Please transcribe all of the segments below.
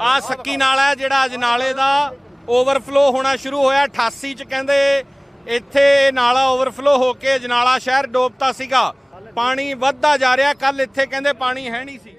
ਆ ਸੱਕੀ ਨਾਲਾ ਹੈ ਜਿਹੜਾ ਅੱਜ ਨਾਲੇ ਦਾ ਓਵਰਫਲੋ ਹੋਣਾ ਸ਼ੁਰੂ ਹੋਇਆ। 88 ਚ ਕਹਿੰਦੇ ਇੱਥੇ ਨਾਲਾ ਓਵਰਫਲੋ ਹੋ ਕੇ ਜਨਾਲਾ ਸ਼ਹਿਰ ਡੋਬਤਾ ਸੀਗਾ। ਪਾਣੀ ਵੱਧਦਾ ਜਾ ਰਿਹਾ। ਕੱਲ ਇੱਥੇ ਕਹਿੰਦੇ ਪਾਣੀ ਹੈ ਨਹੀਂ ਸੀ।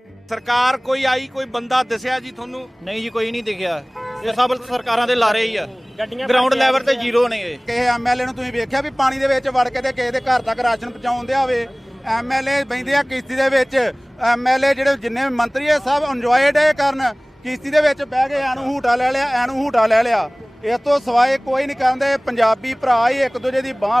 ਸਰਕਾਰ ਕੋਈ ਆਈ ਕੋਈ ਬੰਦਾ ਦਿਸਿਆ ਜੀ ਤੁਹਾਨੂੰ? ਨਹੀਂ ਜੀ ਕੋਈ ਨਹੀਂ ਦਿਖਿਆ। ਇਹ ਸਭ ਸਰਕਾਰਾਂ ਦੇ ਲਾਰੇ ਹੀ ਆ। ਗੱਡੀਆਂ ਗਰਾਊਂਡ ਲੈਵਲ ਤੇ ਜ਼ੀਰੋ ਨੇ ਇਹ। ਕਿਸੇ ਐਮਐਲਏ ਨੂੰ ਤੁਸੀਂ ਵੇਖਿਆ ਵੀ ਪਾਣੀ ਦੇ ਵਿੱਚ ਵੜ ਕੇ ਤੇ ਕਿਸੇ ਦੇ ਘਰ ਤੱਕ ਰਾਸ਼ਨ ਪਹੁੰਚਾਉਂਦੇ ਹੋਵੇ? ਐਮਐਲਏ ਬੈਂਦੇ ਆ ਕਿਸ਼ਤੀ ਦੇ ਵਿੱਚ। ਐਮਐਲਏ ਜਿਹੜੇ ਜਿੰਨੇ ਮੰਤਰੀ ਆ, ਸਭ ਇੰਜੋਏ ਹੈ ਕਰਨ। ਕਿਸ਼ਤੀ ਦੇ ਵਿੱਚ ਬਹਿ ਕੇ ਐਨੂੰ ਹੂਟਾ ਲੈ ਲਿਆ ਐਨੂੰ ਹੂਟਾ ਲੈ ਲਿਆ। ਇਸ ਤੋਂ ਸਵਾਏ ਕੋਈ ਨਹੀਂ ਕਰਦੇ ਪੰਜਾਬੀ ਭਰਾ ਹੀ ਇੱਕ ਦੂਜੇ ਦੀ ਬਾਹ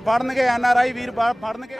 ਫੜਨਗੇ ਐਨਆਰਆਈ ਵੀਰ ਬਾਹ ਫੜਨਗੇ।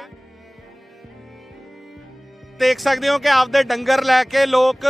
ਦੇਖ ਸਕਦੇ ਹੋ ਕਿ ਆਪਦੇ ਡੰਗਰ ਲੈ ਕੇ ਲੋਕ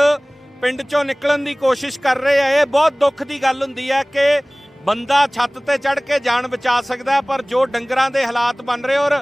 ਪਿੰਡ ਚੋਂ ਨਿਕਲਣ ਦੀ ਕੋਸ਼ਿਸ਼ ਕਰ ਰਹੇ ਆ। ਇਹ ਬਹੁਤ ਦੁੱਖ ਦੀ ਗੱਲ ਹੁੰਦੀ ਹੈ ਕਿ ਬੰਦਾ ਛੱਤ ਤੇ ਚੜ ਕੇ ਜਾਨ ਬਚਾ ਸਕਦਾ, ਪਰ ਜੋ ਡੰਗਰਾਂ ਦੇ ਹਾਲਾਤ ਬਣ ਰਹੇ ਔਰ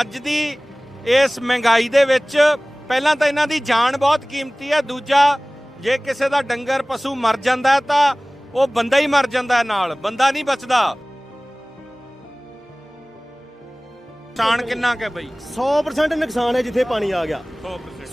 ਅੱਜ ਦੀ ਇਸ ਮਹਿੰਗਾਈ ਦੇ ਵਿੱਚ ਪਹਿਲਾਂ ਤਾਂ ਇਹਨਾਂ ਦੀ ਜਾਨ ਬਹੁਤ ਕੀਮਤੀ ਹੈ ਦੂਜਾ ਜੇ ਕਿਸੇ ਦਾ ਡੰਗਰ ਪਸ਼ੂ ਮਰ ਜਾਂਦਾ ਤਾਂ ਉਹ ਬੰਦਾ ਹੀ ਮਰ ਜਾਂਦਾ ਨਾਲ ਬੰਦਾ ਨਹੀਂ ਬਚਦਾ। ਨੁਕਸਾਨ ਕਿੰਨਾ ਕੁ ਬਈ? 100% ਨੁਕਸਾਨ ਹੈ ਜਿੱਥੇ ਪਾਣੀ ਆ ਗਿਆ।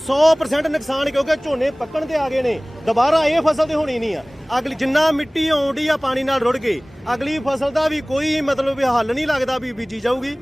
100% ਨੁਕਸਾਨ ਕਿਉਂਕਿ ਝੋਨੇ ਪੱਕਣ ਤੇ ਆ ਗਏ ਨੇ। ਦੁਬਾਰਾ ਇਹ ਫਸਲ ਤੇ ਹੋਣੀ ਨਹੀਂ ਆ। ਅਗਲੀ ਜਿੰਨਾ ਮਿੱਟੀ ਆਉਂਦੀ ਆ ਪਾਣੀ ਨਾਲ ਰੁੜ ਗਈ ਅਗਲੀ ਫਸਲ ਦਾ ਵੀ ਕੋਈ ਮਤਲਬ ਹੱਲ ਨਹੀਂ ਲੱਗਦਾ ਵੀ ਬੀਜੀ ਜਾਊਗੀ।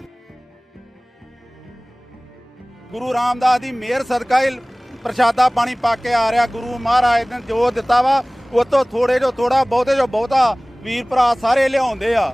ਗੁਰੂ ਰਾਮਦਾਸ ਦੀ ਮਿਹਰ ਸਦਕਾ ਹੀ ਪ੍ਰਸ਼ਾਦਾ ਪਾਣੀ ਪਾ ਕੇ ਆ ਰਿਹਾ। ਗੁਰੂ ਮਹਾਰਾਜ ਨੇ ਜੋ ਦਿੱਤਾ ਵਾ ਉਹ ਤੋਂ ਥੋੜੇ ਜੋ ਥੋੜਾ ਬਹੁਤੇ ਜੋ ਬਹੁਤਾ ਵੀਰ ਭਰਾ ਸਾਰੇ ਲਿਆਉਂਦੇ ਆ।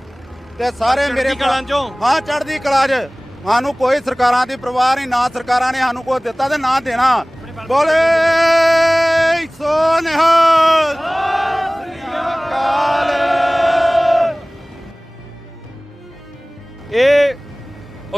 ਤੇ ਸਾਰੇ ਮੇਰੇ ਕਲਾਂ ਚੋਂ? ਹਾਂ ਚੜ੍ਹਦੀ ਕਲਾ 'ਚ। ਸਾਨੂੰ ਕੋਈ ਸਰਕਾਰਾਂ ਦੀ ਪਰਵਾਹ ਨਹੀਂ ਨਾ ਸਰਕਾਰਾਂ ਨੇ ਸਾਨੂੰ ਕੋਈ ਦਿੱਤਾ ਤੇ ਨਾ ਦੇਣਾ। ਬੋਲੇ ਸੋ ਨਿਹਾਲ।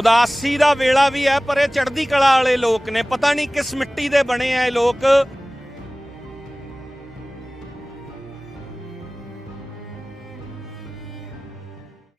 ਉਦਾਸੀ ਦਾ ਵੇਲਾ ਵੀ ਹੈ, ਪਰ ਇਹ ਚੜ੍ਹਦੀ ਕਲਾ ਵਾਲੇ ਲੋਕ ਨੇ। ਪਤਾ ਨਹੀਂ ਕਿਸ ਮਿੱਟੀ ਦੇ ਬਣੇ ਆ ਇਹ ਲੋਕ।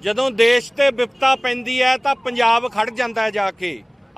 ਜਦੋਂ ਦੇਸ਼ ਤੇ ਵਿਪਤਾ ਪੈਂਦੀ ਹੈ, ਤਾਂ ਪੰਜਾਬ ਖੜ ਜਾਂਦਾ ਹੈ ਜਾ ਕੇ।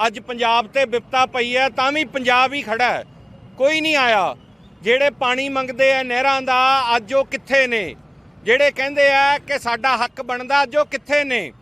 ਅੱਜ ਪੰਜਾਬ ਤੇ ਵਿਪਤਾ ਪਈ ਹੈ, ਤਾਂ ਵੀ ਪੰਜਾਬ ਹੀ ਖੜਾ ਹੈ। ਕੋਈ ਨਹੀਂ ਆਇਆ। ਜਿਹੜੇ ਪਾਣੀ ਮੰਗਦੇ ਆ ਨਹਿਰਾਂ ਦਾ, ਅੱਜ ਉਹ ਕਿੱਥੇ ਨੇ? ਜਿਹੜੇ ਕਹਿੰਦੇ ਆ ਕਿ ਸਾਡਾ ਹੱਕ ਬਣਦਾ, ਅੱਜ ਉਹ ਕਿੱਥੇ ਨੇ?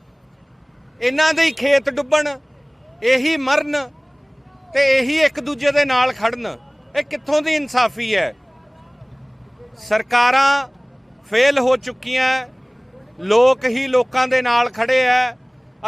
ਇਹਨਾਂ ਦੇ ਹੀ ਖੇਤ ਡੁੱਬਣ, ਇਹੀ ਮਰਨ ਤੇ ਇਹੀ ਇੱਕ ਦੂਜੇ ਦੇ ਨਾਲ ਖੜਨ। ਇਹ ਕਿੱਥੋਂ ਦੀ ਇਨਸਾਫੀ ਹੈ? ਸਰਕਾਰਾਂ ਫੇਲ ਹੋ ਚੁੱਕੀਆਂ, ਲੋਕ ਹੀ ਲੋਕਾਂ ਦੇ ਨਾਲ ਖੜੇ ਐ।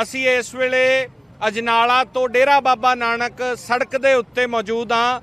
ਅਸੀਂ ਇਸ ਵੇਲੇ ਅਜਨਾਲਾ ਤੋਂ ਡੇਰਾ ਬਾਬਾ ਨਾਨਕ ਸੜਕ ਦੇ ਉੱਤੇ ਮੌਜੂਦ ਹਾਂ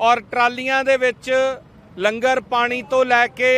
ਔਰ ਟਰਾਲੀਆਂ ਦੇ ਵਿੱਚ ਲੰਗਰ ਪਾਣੀ ਤੋਂ ਲੈ ਕੇ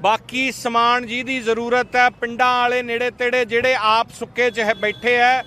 ਬਾਕੀ ਸਮਾਨ ਜਿਹਦੀ ਜ਼ਰੂਰਤ ਹੈ, ਪਿੰਡਾਂ ਵਾਲੇ ਨੇੜੇ ਤੇੜੇ ਜਿਹੜੇ ਆਪ ਸੁੱਕੇ 'ਚ ਬੈਠੇ ਐ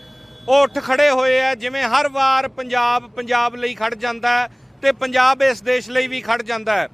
ਉਹ ਉੱਠ ਖੜੇ ਹੋਏ ਐ ਜਿਵੇਂ ਹਰ ਵਾਰ ਪੰਜਾਬ ਪੰਜਾਬ ਲਈ ਖੜ ਜਾਂਦਾ ਹੈ ਤੇ ਪੰਜਾਬ ਇਸ ਦੇਸ਼ ਲਈ ਵੀ ਖੜ ਜਾਂਦਾ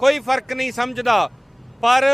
ਕੋਈ ਫ਼ਰਕ ਨਹੀਂ ਸਮਝਦਾ, ਪਰ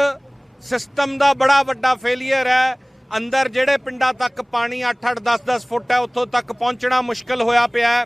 ਸਿਸਟਮ ਦਾ ਬੜਾ ਵੱਡਾ ਫੇਲਿਅਰ ਹੈ। ਅੰਦਰ ਜਿਹੜੇ ਪਿੰਡਾਂ ਤੱਕ ਪਾਣੀ 8-8 10-10 ਫੁੱਟ ਹੈ, ਉੱਥੋਂ ਤੱਕ ਪਹੁੰਚਣਾ ਮੁਸ਼ਕਲ ਹੋਇਆ ਪਿਆ ਹੈ।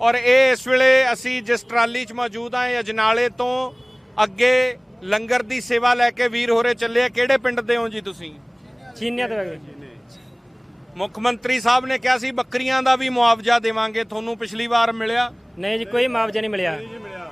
ਔਰ ਇਹ ਇਸ ਵੇਲੇ ਅਸੀਂ ਜਿਸ ਟਰਾਲੀ 'ਚ ਮੌਜੂਦ ਹਾਂ, ਇਹ ਅਜਨਾਲੇ ਤੋਂ ਅੱਗੇ ਲੰਗਰ ਦੀ ਸੇਵਾ ਲੈ ਕੇ ਵੀਰ ਹੋਰੇ ਚੱਲੇ ਆ। ਕਿਹੜੇ ਪਿੰਡ ਦੇ ਹੋ ਜੀ ਤੁਸੀਂ? ਚੀਨੀਆਂ ਤੋਂ ਹੈਗੇ ਮੁੱਖ ਮੰਤਰੀ ਸਾਹਿਬ ਨੇ ਕਿਹਾ ਸੀ ਬੱਕਰੀਆਂ ਦਾ ਵੀ ਮੁਆਵਜ਼ਾ ਦੇਵਾਂਗੇ ਤੁਹਾਨੂੰ ਪਿਛਲੀ ਵਾਰ ਮਿਲਿਆ? ਨਹੀਂ ਜੀ ਕੋਈ ਮੁਆਵਜ਼ਾ ਨਹੀਂ ਮਿਲਿਆ।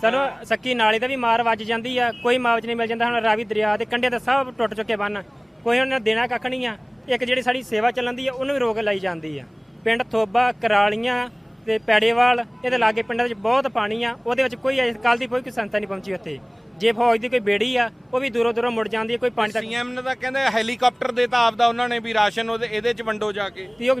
ਸਾਨੂੰ ਸੱਕੀ ਨਾਲੇ ਦਾ ਵੀ ਮਾਰ ਵੱਜ ਜਾਂਦੀ ਆ ਕੋਈ ਮੁਆਵਜ਼ਾ ਨਹੀਂ ਮਿਲ ਜਾਂਦਾ। ਹੁਣ ਰਾਵੀ ਦਰਿਆ ਦੇ ਕੰਢੇ ਤੇ ਸਭ ਟੁੱਟ ਚੁੱਕੇ ਬੰਨ। ਕੋਈ ਉਹਨਾਂ ਦੇਣਾ ਕੱਖ ਨਹੀਂ ਆ। ਇੱਕ ਜਿਹੜੀ ਸਾਡੀ ਸੇਵਾ ਚੱਲਣ ਦੀ ਆ ਉਹਨੂੰ ਵੀ ਰੋਕ ਲਾਈ ਜਾਂਦੀ ਆ। ਪਿੰਡ ਥੋਬਾ ਕਰਾਲੀਆਂ ਤੇ ਪੈੜੇਵਾਲ ਇਹਦੇ ਲਾਗੇ ਪਿੰਡਾਂ ਵਿੱਚ ਬਹੁਤ ਪਾਣੀ ਆ। ਉਹਦੇ ਵਿੱਚ ਕੋਈ ਕੱਲ ਦੀ ਕੋਈ ਸੰਸਥਾ ਨਹੀਂ ਪਹੁੰਚੀ ਉੱਥੇ। ਜੇ ਫੌਜ ਦੀ ਕੋਈ ਬੇੜੀ ਆ ਉਹ ਵੀ ਦੂਰੋਂ ਦੂਰੋਂ ਮੁੜ ਜਾਂਦੀ ਹੈ ਕੋਈ ਪਾਣੀ ਤੱਕ ਸੀਐਮ ਨੇ ਤਾਂ ਕਹਿੰਦੇ ਹੈਲੀਕਾਪਟਰ ਦੇ ਤਾਂ ਆਪਦਾ ਉਹਨਾਂ ਨੇ ਵੀ ਰਾਸ਼ਨ ਉਹਦੇ ਇਹਦੇ 'ਚ ਵੰਡੋ ਜਾ ਕੇ। ਤੇ ਉਹ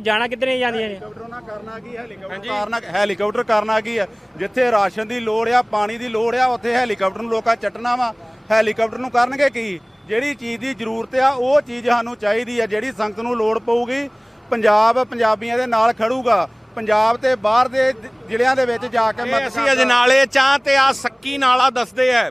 ਜਾਣਾ ਕਿੱਧਰ ਨਹੀਂ ਜਾਂਦੀਆਂ ਨੇ? ਹੈਲੀਕਾਪਟਰ ਨਾਲ ਕਰਨਾ ਕੀ ਹੈਲੀਕਾਪਟਰ ਕਰਨਾ ਹੈਲੀਕਾਪਟਰ ਕਰਨਾ ਕੀ ਹੈ? ਜਿੱਥੇ ਰਾਸ਼ਨ ਦੀ ਲੋੜ ਆ ਪਾਣੀ ਦੀ ਲੋੜ ਆ ਉੱਥੇ ਹੈਲੀਕਾਪਟਰ ਨੂੰ ਲੋਕਾਂ ਚੱਟਣਾ ਵਾ। ਹੈਲੀਕਾਪਟਰ ਨੂੰ ਕਰਨਗੇ ਕੀ? ਜਿਹੜੀ ਚੀਜ਼ ਦੀ ਜ਼ਰੂਰਤ ਆ ਉਹ ਚੀਜ਼ ਸਾਨੂੰ ਚਾਹੀਦੀ ਆ। ਜਿਹੜੀ ਸੰਗਤ ਨੂੰ ਲੋੜ ਪਊਗੀ ਪੰਜਾਬ ਪੰਜਾਬੀਆਂ ਦੇ ਨਾਲ ਖੜੂਗਾ। ਪੰਜਾਬ ਤੇ ਬਾਹਰ ਦੇ ਜ਼ਿਲ੍ਹਿਆਂ ਦੇ ਵਿੱਚ ਜਾ ਕੇ ਇਹ ਮਦਦ ਅਸੀਂ ਕਰਦਾ। ਅਜਨਾਲੇ ਚਾਹ ਤੇ ਆ ਸੱਕੀ ਨਾਲਾ ਦੱਸਦੇ ਆ।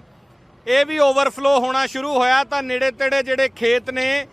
ਇਹ ਵੀ ਓਵਰਫਲੋ ਹੋਣਾ ਸ਼ੁਰੂ ਹੋਇਆ ਤਾਂ ਨੇੜੇ ਤੇੜੇ ਜਿਹੜੇ ਖੇਤ ਨੇ,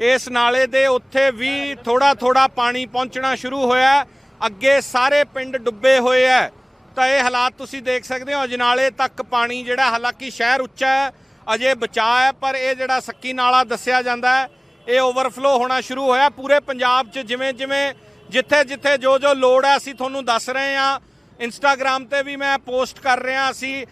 ਇਸ ਨਾਲੇ ਦੇ ਉੱਥੇ ਵੀ ਥੋੜਾ ਥੋੜਾ ਪਾਣੀ ਪਹੁੰਚਣਾ ਸ਼ੁਰੂ ਹੋਇਆ। ਅੱਗੇ ਸਾਰੇ ਪਿੰਡ ਡੁੱਬੇ ਹੋਏ ਆ। ਤਾਂ ਇਹ ਹਾਲਾਤ ਤੁਸੀਂ ਦੇਖ ਸਕਦੇ ਹੋ, ਅਜਨਾਲੇ ਤੱਕ ਪਾਣੀ ਜਿਹੜਾ ਹਾਲਾਂਕਿ ਸ਼ਹਿਰ ਉੱਚਾ ਹੈ, ਅਜੇ ਬਚਾਅ ਹੈ, ਪਰ ਇਹ ਜਿਹੜਾ ਸੱਕੀ ਨਾਲਾ ਦੱਸਿਆ ਜਾਂਦਾ ਹੈ, ਇਹ ਓਵਰਫਲੋ ਹੋਣਾ ਸ਼ੁਰੂ ਹੋਇਆ। ਪੂਰੇ ਪੰਜਾਬ 'ਚ ਜਿਵੇਂ ਜਿਵੇਂ ਜਿੱਥੇ ਜਿੱਥੇ ਜੋ ਜੋ ਲੋੜ ਹੈ, ਅਸੀਂ ਤੁਹਾਨੂੰ ਦੱਸ ਰਹੇ ਹਾਂ। ਇੰਸਟਾਗ੍ਰam ਤੇ ਵੀ ਮੈਂ ਪੋਸਟ ਕਰ ਰਿਹਾ। ਅਸੀਂ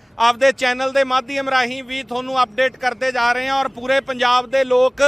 ਆਪਦੇ ਚੈਨਲ ਦੇ ਮਾਧਿਅਮ ਰਾਹੀਂ ਵੀ ਤੁਹਾਨੂੰ ਅਪਡੇਟ ਕਰਦੇ ਜਾ ਰਹੇ ਹਾਂ ਔਰ ਪੂਰੇ ਪੰਜਾਬ ਦੇ ਲੋਕ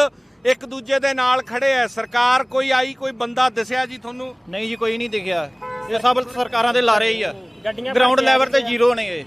ਇੱਕ ਦੂਜੇ ਦੇ ਨਾਲ ਖੜੇ ਐ ਸਰਕਾਰ ਕੋਈ ਆਈ ਕੋਈ ਬੰਦਾ ਦਿਸਿਆ ਜੀ ਤੁਹਾਨੂੰ? ਨਹੀਂ ਜੀ ਕੋਈ ਨਹੀਂ ਦਿਖਿਆ। ਇਹ ਸਭ ਸਰਕਾਰਾਂ ਦੇ ਲਾਰੇ ਹੀ ਆ। ਗੱਡੀਆਂ ਗਰਾਊਂਡ ਲੈਵਲ ਤੇ ਜ਼ੀਰੋ ਨੇ ਇਹ।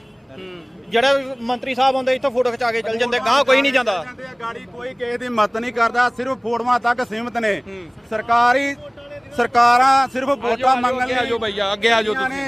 ਜਿਹੜੇ ਮੰਤਰੀ ਸਾਹਿਬ ਆਉਂਦੇ ਇੱਥੋਂ ਫੋਟੋ ਖਿਚਾ ਕੇ ਚੱਲ ਜਾਂਦੇ ਗਾਂ ਕੋਈ ਨਹੀਂ ਜਾਂਦਾ। ਗਾੜੀ ਕੋਈ ਕਿਸੇ ਦੀ ਮਤ ਨਹੀਂ ਕਰਦਾ ਸਿਰਫ ਫੋਟੋਆਂ ਤੱਕ ਸੀਮਿਤ ਨੇ। ਸਰਕਾਰੀ ਸਰਕਾਰਾਂ ਸਿਰਫ ਵੋਟਾਂ ਮੰਗਣ ਲਈ ਆਜੋ ਭਈਆ ਅੱਗੇ ਆਜੋ ਤੁਸੀਂ।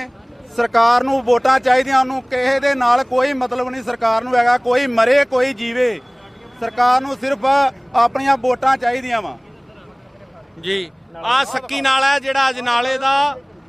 ਸਰਕਾਰ ਨੂੰ ਵੋਟਾਂ ਚਾਹੀਦੀਆਂ ਉਹਨੂੰ ਕਿਸੇ ਦੇ ਨਾਲ ਕੋਈ ਮਤਲਬ ਨਹੀਂ ਸਰਕਾਰ ਨੂੰ ਹੈਗਾ ਕੋਈ ਮਰੇ ਕੋਈ ਜੀਵੇ। ਸਰਕਾਰ ਨੂੰ ਸਿਰਫ ਆਪਣੀਆਂ ਵੋਟਾਂ ਚਾਹੀਦੀਆਂ ਵਾ। ਜੀ ਆ ਸੱਕੀ ਨਾਲਾ ਹੈ ਜਿਹੜਾ ਅਜਨਾਲੇ ਦਾ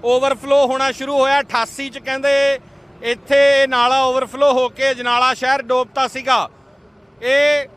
ਓਵਰਫਲੋ ਹੋਣਾ ਸ਼ੁਰੂ ਹੋਇਆ 88 ਚ ਕਹਿੰਦੇ ਇੱਥੇ ਇਹ ਨਾਲਾ ਓਵਰਫਲੋ ਹੋ ਕੇ ਅਜਨਾਲਾ ਸ਼ਹਿਰ ਡੋਬਤਾ ਸੀਗਾ। ਇਹ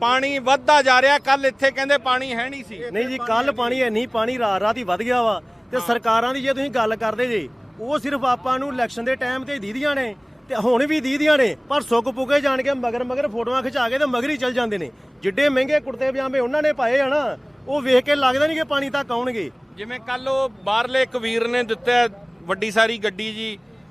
ਪਾਣੀ ਵੱਧਦਾ ਜਾ ਰਿਹਾ ਕੱਲ ਇੱਥੇ ਕਹਿੰਦੇ ਪਾਣੀ ਹੈ ਨਹੀਂ ਸੀ। ਨਹੀਂ ਜੀ ਕੱਲ ਪਾਣੀ ਇੰਨੀ ਪਾਣੀ ਰਾਤ ਰਾਤ ਹੀ ਵੱਧ ਗਿਆ ਵਾ। ਤੇ ਸਰਕਾਰਾਂ ਦੀ ਜੇ ਤੁਸੀਂ ਗੱਲ ਕਰਦੇ ਜੇ ਉਹ ਸਿਰਫ ਆਪਾਂ ਨੂੰ ਇਲੈਕਸ਼ਨ ਦੇ ਟਾਈਮ ਤੇ ਦੀਦੀਆਂ ਨੇ ਤੇ ਹੁਣ ਵੀ ਦੀਦੀਆਂ ਨੇ ਪਰ ਸੁੱਕ ਪੁਕੇ ਜਾਣ ਕੇ ਮਗਰ ਮਗਰ ਫੋਟੋਆਂ ਖਿਚਾ ਕੇ ਤੇ ਮਗਰ ਹੀ ਚੱਲ ਜਾਂਦੇ ਨੇ। ਜਿੱਡੇ ਮਹਿੰਗੇ ਕੁੜਤੇ ਪਜਾਮੇ ਉਹਨਾਂ ਨੇ ਪਾਏ ਆ ਨਾ ਉਹ ਵੇਖ ਕੇ ਲੱਗਦਾ ਨਹੀਂ ਕਿ ਪਾਣੀ ਤੱਕ ਆਉਣਗੇ। ਜਿਵੇਂ ਕੱਲ ਉਹ ਬਾਹਰਲੇ ਇੱਕ ਵੀਰ ਨੇ ਦਿੱਤਾ ਵੱਡੀ ਸਾਰੀ ਗੱਡੀ ਜੀ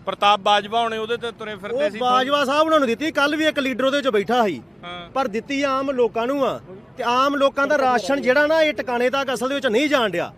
ਪ੍ਰਤਾਪ ਬਾਜਵਾ ਹੋਣੇ ਉਹਦੇ ਤੇ ਤੁਰੇ ਫਿਰਦੇ ਉਹ ਸੀ। ਬਾਜਵਾ ਸਾਹਿਬ ਉਹਨਾਂ ਨੂੰ ਦਿੱਤੀ ਕੱਲ ਵੀ ਇੱਕ ਲੀਡਰ ਉਹਦੇ ਵਿੱਚ ਬੈਠਾ ਸੀ। ਪਰ ਦਿੱਤੀ ਆਮ ਲੋਕਾਂ ਨੂੰ ਆ। ਤੇ ਆਮ ਲੋਕਾਂ ਦਾ ਰਾਸ਼ਨ ਜਿਹੜਾ ਨਾ ਇਹ ਟਿਕਾਣੇ ਤੱਕ ਅਸਲ ਦੇ ਵਿੱਚ ਨਹੀਂ ਜਾਣ ਡਿਆ।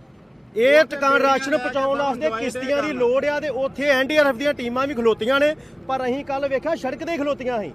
ਇਹ ਟਿਕਾਣ ਰਾਸ਼ਨ ਪਹੁੰਚਾਉਣ ਵਾਸਤੇ ਕਿਸ਼ਤੀਆਂ ਦੀ ਲੋੜ ਆ ਤੇ ਉੱਥੇ ਐਨਡੀਆਰਐਫ ਦੀਆਂ ਟੀਮਾਂ ਵੀ ਖਲੋਤੀਆਂ ਨੇ। ਪਰ ਅਸੀਂ ਕੱਲ ਵੇਖਿਆ ਸੜਕ ਤੇ ਹੀ ਖਲੋਤੀਆਂ ਸੀ।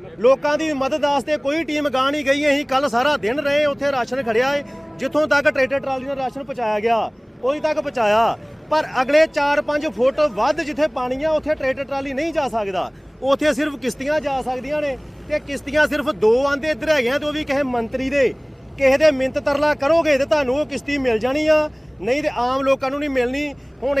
ਲੋਕਾਂ ਦੀ ਮਦਦ ਵਾਸਤੇ ਕੋਈ ਟੀਮ ਗਾਂ ਨਹੀਂ ਗਈ। ਅਸੀਂ ਕੱਲ ਸਾਰਾ ਦਿਨ ਰਹੇ, ਉੱਥੇ ਰਾਸ਼ਨ ਖੜਿਆ ਏ, ਜਿੱਥੋਂ ਤੱਕ ਟਰੈਕਟਰ ਟਰਾਲੀ ਨਾਲ ਰਾਸ਼ਨ ਪਹੁੰਚਾਇਆ ਗਿਆ, ਉਹੀ ਤੱਕ ਪਹੁੰਚਾਇਆ। ਪਰ ਅਗਲੇ 4-5 ਫੁੱਟ ਵੱਧ ਜਿੱਥੇ ਪਾਣੀ ਆ, ਉੱਥੇ ਟਰੈਕਟਰ ਟਰਾਲੀ ਨਹੀਂ ਜਾ ਸਕਦਾ। ਉੱਥੇ ਸਿਰਫ ਕਿਸ਼ਤੀਆਂ ਜਾ ਸਕਦੀਆਂ ਨੇ ਤੇ ਕਿਸ਼ਤੀਆਂ ਸਿਰਫ ਦੋ ਆਂਦੇ ਇੱਧਰ ਹੈਗੀਆਂ ਤੇ ਉਹ ਵੀ ਕਿਸੇ ਮੰਤਰੀ ਦੇ। ਕਿਸੇ ਦੇ ਮਿੰਤ ਤਰਲਾ ਕਰੋਗੇ ਤੇ ਤੁਹਾਨੂੰ ਉਹ ਕਿਸ਼ਤੀ ਮਿਲ ਜਾਣੀ ਆ। ਨਹੀਂ ਤੇ ਆਮ ਲੋਕਾਂ ਨੂੰ ਨਹੀਂ ਮਿਲਣੀ। ਹੁਣ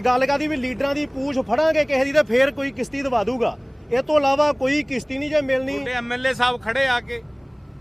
ਗੱਲ ਕਰਦੀ ਵੀ ਲੀਡਰਾਂ ਦੀ ਪੂਛ ਫੜਾਂਗੇ ਕਿਸੇ ਦੀ ਤੇ ਫੇਰ ਕੋਈ ਕਿਸ਼ਤੀ ਦਵਾ ਦੂਗਾ। ਇਹ ਤੋਂ ਇਲਾਵਾ ਕੋਈ ਕਿਸ਼ਤੀ ਨਹੀਂ ਜੇ ਮਿਲਣੀ। ਤੁਹਾਡੇ ਐਮਐਲਏ ਸਾਹਿਬ ਖੜੇ ਆ ਕੇ।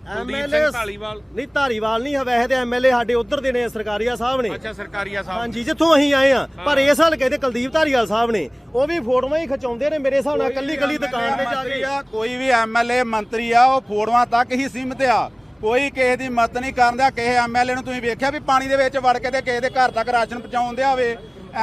ਸਿੰਘ ਢਾਲੀਵਾਲ ਨਹੀਂ ਧਾਰੀਵਾਲ ਨਹੀਂ ਹੈ ਵੈਸੇ ਤੇ ਐਮਐਲਏ ਸਾਡੇ ਉਧਰ ਦੇ ਨੇ ਸਰਕਾਰੀਆ ਸਾਹਿਬ ਨੇ। ਅੱਛਾ ਸਰਕਾਰੀਆ ਸਾਹਿਬ ਹਾਂਜੀ ਜਿੱਥੋਂ ਅਸੀਂ ਆਏ ਆ ਪਰ ਇਸ ਹਾਲ ਕਹਿੰਦੇ ਕੁਲਦੀਪ ਧਾਰੀਵਾਲ ਸਾਹਿਬ ਨੇ ਉਹ ਵੀ ਫੋਟੋਆਂ ਹੀ ਖਿਚਾਉਂਦੇ ਨੇ ਮੇਰੇ ਹਿਸਾਬ ਨਾਲ ਕੱਲੀ ਕੱਲੀ ਦੁਕਾਨ ਤੇ ਜਾ ਕੇ। ਕੋਈ ਵੀ ਐਮਐਲਏ ਮੰਤਰੀ ਆ ਉਹ ਫੋੜਵਾਂ ਤੱਕ ਹੀ ਸੀਮਿਤ ਆ। ਕੋਈ ਕਿਸੇ ਦੀ ਮਦਦ ਨਹੀਂ ਕਰਦਾ ਕਿਸੇ ਐਮਐਲਏ ਨੂੰ ਤੁਸੀਂ ਵੇਖਿਆ ਵੀ ਪਾਣੀ ਦੇ ਵਿੱਚ ਵੜ ਕੇ ਤੇ ਕਿਸੇ ਦੇ ਘਰ ਤੱਕ ਰਾਸ਼ਨ ਪਹੁੰਚਾਉਂਦੇ ਹੋਵੇ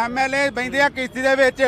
ਐਮਐਲਏ ਬੈਂਦੇ ਆ ਕਿਸ਼ਤੀ ਦੇ ਵਿੱਚ।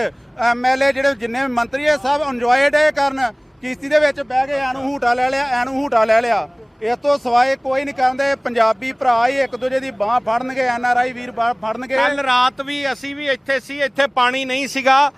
ਐਮਐਲਏ ਜਿਹੜੇ ਜਿੰਨੇ ਮੰਤਰੀ ਆ, ਸਭ ਇੰਜੋਏ ਡੇ ਕਰਨ। ਕਿਸ਼ਤੀ ਦੇ ਵਿੱਚ ਬਹਿ ਕੇ ਐਨੂੰ ਹੂਟਾ ਲੈ ਲਿਆ, ਐਨੂੰ ਹੂਟਾ ਲੈ ਲਿਆ। ਇਸ ਤੋਂ ਸਵਾਏ ਕੋਈ ਨਹੀਂ ਕਰਦੇ ਪੰਜਾਬੀ ਭਰਾ ਹੀ ਇੱਕ ਦੂਜੇ ਦੀ ਬਾਹ ਫੜਨਗੇ ਐਨਆਰਆਈ ਵੀਰ ਬਾਹ ਫੜਨਗੇ। ਕੱਲ ਰਾਤ ਵੀ ਅਸੀਂ ਵੀ ਇੱਥੇ ਸੀ, ਇੱਥੇ ਪਾਣੀ ਨਹੀਂ ਸੀਗਾ।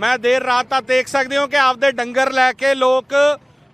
ਮੈਂ ਦੇਰ ਰਾਤ ਤੱਕ ਦੇਖ ਸਕਦੇ ਹੋ ਕਿ ਆਪਦੇ ਡੰਗਰ ਲੈ ਕੇ ਲੋਕ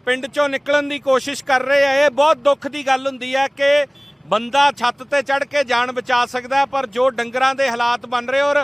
ਪਿੰਡ ਚੋਂ ਨਿਕਲਣ ਦੀ ਕੋਸ਼ਿਸ਼ ਕਰ ਰਹੇ ਆ, ਇਹ ਬਹੁਤ ਦੁੱਖ ਦੀ ਗੱਲ ਹੁੰਦੀ ਹੈ ਕਿ ਬੰਦਾ ਛੱਤ ਤੇ ਚੜ ਕੇ ਜਾਨ ਬਚਾ ਸਕਦਾ ਪਰ ਜੋ ਡੰਗਰਾਂ ਦੇ ਹਾਲਾਤ ਬਣ ਰਹੇ ਔਰ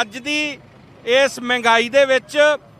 ਅੱਜ ਦੀ ਇਸ ਮਹਿੰਗਾਈ ਦੇ ਵਿੱਚ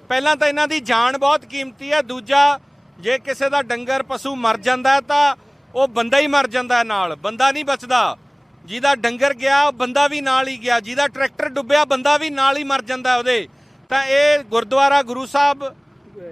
ਪਹਿਲਾਂ ਤਾਂ ਇਹਨਾਂ ਦੀ ਜਾਨ ਬਹੁਤ ਕੀਮਤੀ ਹੈ, ਦੂਜਾ ਜੇ ਕਿਸੇ ਦਾ ਡੰਗਰ, ਪਸ਼ੂ ਮਰ ਜਾਂਦਾ ਤਾਂ ਉਹ ਬੰਦਾ ਹੀ ਮਰ ਜਾਂਦਾ ਨਾਲ, ਬੰਦਾ ਨਹੀਂ ਬਚਦਾ। ਜਿਹਦਾ ਡੰਗਰ ਗਿਆ, ਉਹ ਬੰਦਾ ਵੀ ਨਾਲ ਹੀ ਗਿਆ, ਜਿਹਦਾ ਟਰੈਕਟਰ ਡੁੱਬਿਆ, ਬੰਦਾ ਵੀ ਨਾਲ ਹੀ ਮਰ ਜਾਂਦਾ ਉਹਦੇ। ਤਾਂ ਇਹ ਗੁਰਦੁਆਰਾ ਗੁਰੂ ਸਾਹਿਬ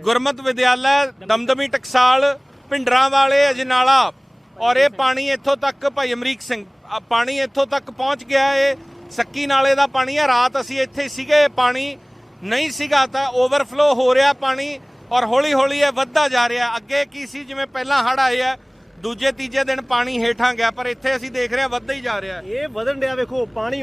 ਗੁਰਮਤ ਵਿਦਿਆਲਾ, ਦਮਦਮੀ ਟਕਸਾਲ ਪਿੰਡਰਾਂ ਵਾਲੇ ਅਜਨਾਲਾ। ਔਰ ਇਹ ਪਾਣੀ ਇੱਥੋਂ ਤੱਕ ਭਾਈ ਅਮਰੀਕ ਸਿੰਘ ਪਾਣੀ ਇੱਥੋਂ ਤੱਕ ਪਹੁੰਚ ਗਿਆ ਇਹ ਸੱਕੀ ਨਾਲੇ ਦਾ ਪਾਣੀ ਹੈ ਰਾਤ ਅਸੀਂ ਇੱਥੇ ਸੀਗੇ ਪਾਣੀ ਨਹੀਂ ਸੀਗਾ ਤਾਂ ਓਵਰਫਲੋ ਹੋ ਰਿਹਾ ਪਾਣੀ। ਔਰ ਹੌਲੀ ਹੌਲੀ ਇਹ ਵੱਧਦਾ ਜਾ ਰਿਹਾ। ਅੱਗੇ ਕੀ ਸੀ? ਜਿਵੇਂ ਪਹਿਲਾਂ ਹੜ ਆਏ ਆ, ਦੂਜੇ, ਤੀਜੇ ਦਿਨ ਪਾਣੀ ਹੇਠਾਂ ਗਿਆ। ਪਰ ਇੱਥੇ ਅਸੀਂ ਦੇਖ ਰਹੇ ਹਾਂ ਵੱਧਦਾ ਹੀ ਜਾ ਰਿਹਾ। ਇਹ ਵਧਣ ਡਿਆ ਵੇਖੋ, ਪਾਣੀ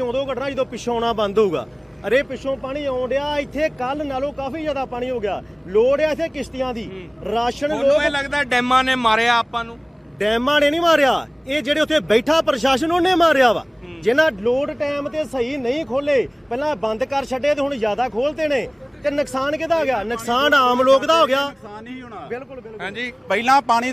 ਉਦੋਂ ਘਟਣਾ ਜਦੋਂ ਪਿੱਛੋਂ ਆਉਣਾ ਬੰਦ ਹੋਊਗਾ। ਅਰੇ ਪਿੱਛੋਂ ਪਾਣੀ ਆਉਣ ਡਿਆ ਇੱਥੇ ਕੱਲ ਨਾਲੋਂ ਕਾਫੀ ਜ਼ਿਆਦਾ ਪਾਣੀ ਹੋ ਗਿਆ। ਲੋੜ ਆ ਇੱਥੇ ਕਿਸ਼ਤੀਆਂ ਦੀ। ਰਾਸ਼ਨ ਤੁਹਾਨੂੰ ਇਹ ਲੋਕ ਲੱਗਦਾ ਡੈਮਾਂ ਨੇ ਮਾਰਿਆ ਆਪਾਂ ਨੂੰ? ਡੈਮਾਂ ਨੇ ਨਹੀਂ ਮਾਰਿਆ। ਇਹ ਜਿਹੜੇ ਉੱਥੇ ਬੈਠਾ ਪ੍ਰਸ਼ਾਸਨ ਉਹਨੇ ਮਾਰਿਆ ਵਾ। ਜਿਨ੍ਹਾਂ ਲੋਡ ਟਾਈਮ ਤੇ ਸਹੀ ਨਹੀਂ ਖੋਲੇ ਪਹਿਲਾਂ ਬੰਦ ਕਰ ਛੱਡੇ ਤੇ ਹੁਣ ਜ਼ਿਆਦਾ ਖੋਲਤੇ ਨੇ। ਤੇ ਨੁਕਸਾਨ ਕਿਹਦਾ ਹੋ ਗਿਆ? ਨੁਕਸਾਨ ਆਮ ਲੋਕ ਦਾ ਹੋ ਗਿਆ। ਨੁਕਸਾਨ ਹੀ ਹੋਣਾ। ਬਿਲਕੁਲ ਬਿਲਕੁਲ। ਹਾਂਜੀ। ਪਹਿਲਾਂ ਪਾਣੀ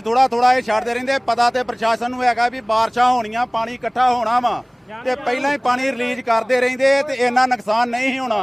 ਥੋੜਾ ਥੋੜਾ ਇਹ ਛੱਡਦੇ ਰਹਿੰਦੇ ਪਤਾ ਤੇ ਪ੍ਰਸ਼ਾਸਨ ਨੂੰ ਹੈਗਾ ਵੀ ਬਾਰਿਸ਼ਾਂ ਹੋਣੀਆਂ ਪਾਣੀ ਇਕੱਠਾ ਹੋਣਾ ਵਾ। ਤੇ ਪਹਿਲਾਂ ਹੀ ਪਾਣੀ ਰਿਲੀਜ਼ ਕਰਦੇ ਰਹਿੰਦੇ ਤੇ ਇੰਨਾ ਨੁਕਸਾਨ ਨਹੀਂ ਹੋਣਾ।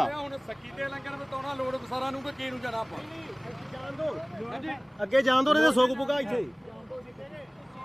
ਅੱਗੇ ਜਾਣ ਦੋ ਇਹਦੇ ਸੁੱਕ ਪੁਗਾ ਇੱਥੇ।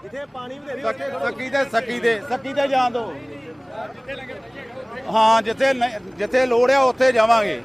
ਇੱਥੇ ਪਾਣੀ ਵਧੇਰੇ ਉੱਥੇ ਖੜੋ। ਸੱਕੀ ਦੇ ਸੱਕੀ ਦੇ ਸੱਕੀ ਤੇ ਜਾਣ ਦੋ ਹਾਂ ਜਿੱਥੇ ਜਿੱਥੇ ਲੋੜ ਆ ਉੱਥੇ ਜਾਵਾਂਗੇ।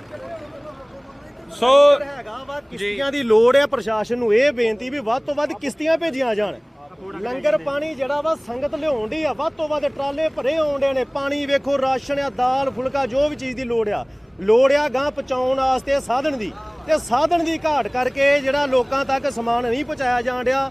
ਸੋ ਹੈਗਾ ਵਾ ਕਿਸ਼ਤੀਆਂ ਦੀ ਲੋੜ ਹੈ ਪ੍ਰਸ਼ਾਸਨ ਨੂੰ ਇਹ ਬੇਨਤੀ ਵੀ ਵੱਧ ਤੋਂ ਵੱਧ ਕਿਸ਼ਤੀਆਂ ਭੇਜੀਆਂ ਜਾਣ। ਲੰਗਰ ਪਾਣੀ ਜਿਹੜਾ ਵਾ ਸੰਗਤ ਲਿਆਉਣ ਦੀ ਆ। ਵੱਧ ਤੋਂ ਵੱਧ ਟਰਾਲੇ ਭਰੇ ਆਉਂਦੇ ਨੇ। ਪਾਣੀ ਵੇਖੋ ਰਾਸ਼ਨ ਆ ਦਾਲ ਫੁਲਕਾ ਜੋ ਵੀ ਚੀਜ਼ ਦੀ ਲੋੜ ਆ। ਲੋੜ ਆ ਗਾਂ ਪਹੁੰਚਾਉਣ ਵਾਸਤੇ ਸਾਧਨ ਦੀ। ਤੇ ਸਾਧਨ ਦੀ ਘਾਟ ਕਰਕੇ ਜਿਹੜਾ ਲੋਕਾਂ ਤੱਕ ਸਮਾਨ ਨਹੀਂ ਪਹੁੰਚਾਇਆ ਜਾਣ ਡਿਆ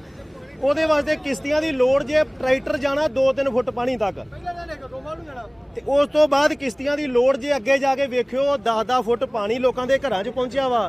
ਉਹਦੇ ਵਾਸਤੇ ਕਿਸ਼ਤੀਆਂ ਦੀ ਲੋੜ ਜੇ ਟਰੈਕਟਰ ਜਾਣਾ 2-3 ਫੁੱਟ ਪਾਣੀ ਤੱਕ। ਤੇ ਉਸ ਤੋਂ ਬਾਅਦ ਕਿਸ਼ਤੀਆਂ ਦੀ ਲੋੜ ਜੇ ਅੱਗੇ ਜਾ ਕੇ ਵੇਖਿਓ 10-10 ਫੁੱਟ ਪਾਣੀ ਲੋਕਾਂ ਦੇ ਘਰਾਂ 'ਚ ਪਹੁੰਚਿਆ ਵਾ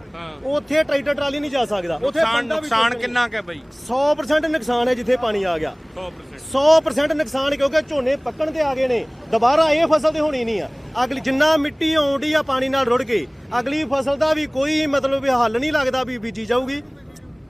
ਉੱਥੇ ਟਰੈਕਟਰ ਟਰਾਲੀ ਨਹੀਂ ਜਾ ਸਕਦਾ। ਉੱਥੇ ਨੁਕਸਾਨ ਕਿੰਨਾ ਕੁ ਬਈ? 100% ਨੁਕਸਾਨ ਹੈ ਜਿੱਥੇ ਪਾਣੀ ਆ ਗਿਆ। 100% 100% ਨੁਕਸਾਨ ਕਿਉਂਕਿ ਝੋਨੇ ਪੱਕਣ ਤੇ ਆ ਗਏ ਨੇ। ਦੁਬਾਰਾ ਇਹ ਫਸਲ ਤੇ ਹੋਣੀ ਨਹੀਂ ਆ। ਅਗਲੀ ਜਿੰਨਾ ਮਿੱਟੀ ਆਉਂਦੀ ਆ ਪਾਣੀ ਨਾਲ ਰੁੜ ਕੇ ਅਗਲੀ ਫਸਲ ਦਾ ਵੀ ਕੋਈ ਮਤਲਬ ਹੱਲ ਨਹੀਂ ਲੱਗਦਾ ਵੀ ਬੀਜੀ ਜਾਊਗੀ।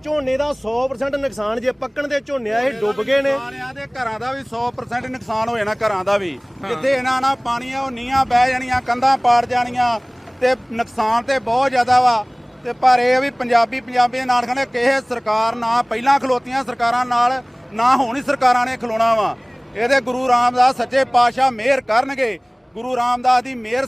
ਝੋਨੇ ਦਾ 100% ਨੁਕਸਾਨ ਜੇ ਪੱਕਣ ਦੇ ਝੋਨੇ ਆ ਇਹ ਡੁੱਬ ਗਏ ਨੇ। ਨੁਕਸਾਨ ਦੇ ਘਰਾਂ ਦਾ ਵੀ 100% ਨੁਕਸਾਨ ਹੋ ਜਾਣਾ ਘਰਾਂ ਦਾ ਵੀ। ਜਿੱਥੇ ਇਹਨਾਂ ਨਾਲ ਪਾਣੀ ਆ ਉਹ ਨੀਆਂ ਬਹਿ ਜਾਣੀਆਂ ਕੰਧਾਂ ਪਾੜ ਜਾਣੀਆਂ ਤੇ ਨੁਕਸਾਨ ਤੇ ਬਹੁਤ ਜ਼ਿਆਦਾ ਵਾ। ਤੇ ਪਰ ਇਹ ਵੀ ਪੰਜਾਬੀ ਪੰਜਾਬੀ ਨਾਲ ਖੜੇ ਕਿਸੇ ਸਰਕਾਰ ਨਾ ਪਹਿਲਾਂ ਖਲੋਤੀਆਂ ਸਰਕਾਰਾਂ ਨਾਲ ਨਾ ਹੋਣੀ ਸਰਕਾਰਾਂ ਨੇ ਖਲੋਣਾ ਵਾ। ਇਹਦੇ ਗੁਰੂ ਰਾਮਦਾਸ ਸੱਚੇ ਪਾਤਸ਼ਾਹ ਮਿਹਰ ਕਰਨਗੇ। ਗੁਰੂ ਰਾਮਦਾਸ ਦੀ ਮਿਹਰ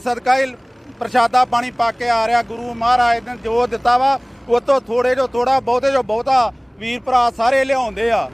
ਸਦਕਾ ਹੀ ਪ੍ਰਸ਼ਾਦਾ ਪਾਣੀ ਪਾ ਕੇ ਆ ਰਿਹਾ ਗੁਰੂ ਮਹਾਰਾਜ ਨੇ ਜੋ ਦਿੱਤਾ ਵਾ ਉਹ ਤੋਂ ਥੋੜੇ ਜੋ ਥੋੜਾ ਬਹੁਤੇ ਜੋ ਬਹੁਤਾ ਵੀਰ ਭਰਾ ਸਾਰੇ ਲਿਆਉਂਦੇ ਆ।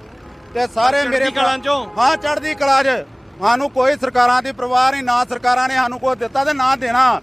ਤੇ ਸਾਰੇ ਮੇਰੇ ਕਲਾਂ ਚੋਂ? ਹਾਂ ਚੜ੍ਹਦੀ ਕਲਾ 'ਚ। ਸਾਨੂੰ ਕੋਈ ਸਰਕਾਰਾਂ ਦੀ ਪਰਵਾਹ ਨਹੀਂ ਨਾ ਸਰਕਾਰਾਂ ਨੇ ਸਾਨੂੰ ਕੋਈ ਦਿੱਤਾ ਤੇ ਨਾ ਦੇਣਾ।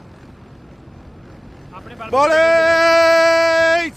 ਬੋਲੇ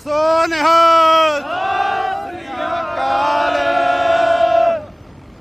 ਸੋ ਨਿਹਾਲ।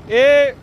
ਇਹ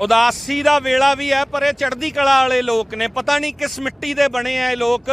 ਉਦਾਸੀ ਦਾ ਵੇਲਾ ਵੀ ਹੈ ਪਰ ਇਹ ਚੜ੍ਹਦੀ ਕਲਾ ਵਾਲੇ ਲੋਕ ਨੇ। ਪਤਾ ਨਹੀਂ ਕਿਸ ਮਿੱਟੀ ਦੇ ਬਣੇ ਆ ਇਹ ਲੋਕ।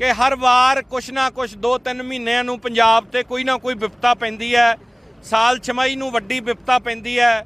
ਕਿ ਹਰ ਵਾਰ ਕੁਛ ਨਾ ਕੁਛ 2-3 ਮਹੀਨਿਆਂ ਨੂੰ ਪੰਜਾਬ ਤੇ ਕੋਈ ਨਾ ਕੋਈ ਵਿਪਤਾ ਪੈਂਦੀ ਹੈ। ਸਾਲ ਛਮਾਈ ਨੂੰ ਵੱਡੀ ਵਿਪਤਾ ਪੈਂਦੀ ਹੈ।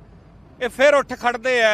ਇਹ ਫਿਰ ਉੱਠ ਖੜਦੇ ਆ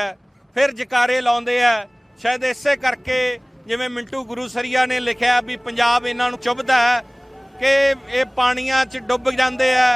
ਫਿਰ ਜਕਾਰੇ ਲਾਉਂਦੇ ਆ ਸ਼ਾਇਦ ਇਸੇ ਕਰਕੇ ਜਿਵੇਂ ਮਿੰਟੂ ਗੁਰੂਸਰੀਆ ਨੇ ਲਿਖਿਆ ਵੀ ਪੰਜਾਬ ਇਹਨਾਂ ਨੂੰ ਚੁੱਭਦਾ ਹੈ ਕਿ ਇਹ ਪਾਣੀਆਂ 'ਚ ਡੁੱਬ ਜਾਂਦੇ ਆ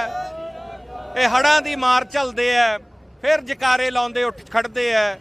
ਇਹ ਹੜਾਂ ਦੀ ਮਾਰ ਝੱਲਦੇ ਆ ਫਿਰ ਜਕਾਰੇ ਲਾਉਂਦੇ ਉੱਠ ਖੜਦੇ ਆ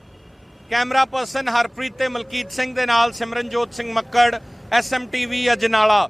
ਕੈਮਰਾ ਪਰਸਨ ਹਰਪ੍ਰੀਤ ਤੇ ਮਲਕੀਤ ਸਿੰਘ ਦੇ ਨਾਲ ਸਿਮਰਨਜੋਤ ਸਿੰਘ ਮੱਕੜ ਐਸਐਮਟੀਵੀ ਅਜਨਾਲਾ